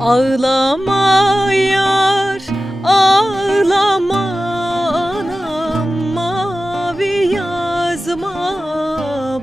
Ağlama yar, ağlama.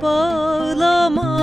Bağlama.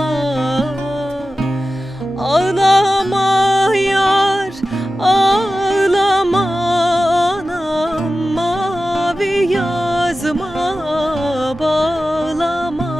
Ağlama yar, ağlama anam. Mavi yazma bağlama.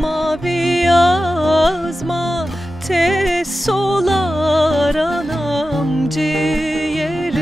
Mavi yazma tez solar anam. Ciğerimi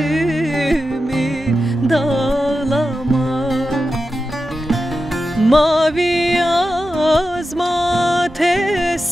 dağlama Mavi yazma tez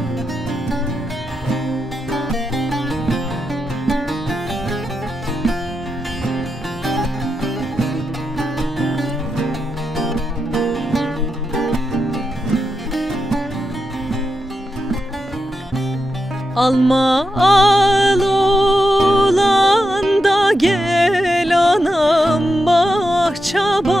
Alma al olan da gel anam bahçaba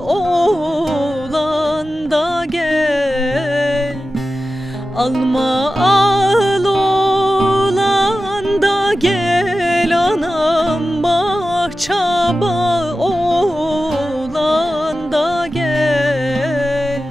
olan da gel. Alma al olan da gel anam bahçaba olan da gel.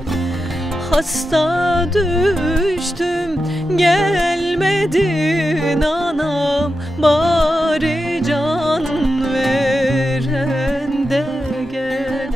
Hasta düştüm vermedin anam bari can gel.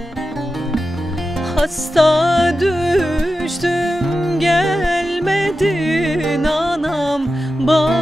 Hasta düştüm gelmedin anam bari